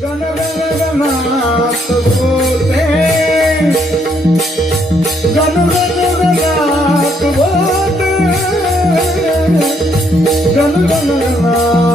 गण गण गणात बोलते गण गण गणात बोलते गण गण गणात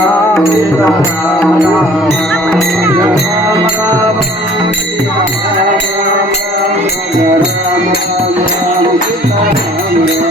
Ram Sita Ram Ram Ram Sita Ram Ram Ram Sita Ram Ram Raja Ram Ram Ram Sita Ram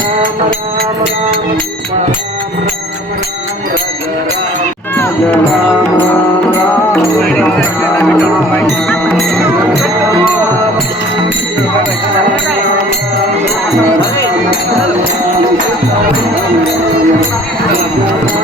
Ram Ram Raja Ram Raja Ram Ram Ram Sita Ram Ram Ram Ram I'm sorry.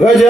गजाननाचा.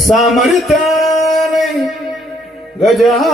सामर्थ्याने गजाननाचा.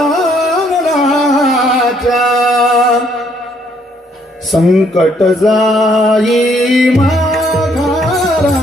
संकट जाई माघारा.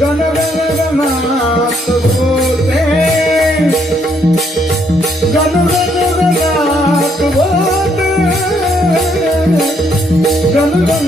गण गण गणात बोलते गण गण गणात बोलते गण गण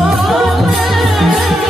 Oh.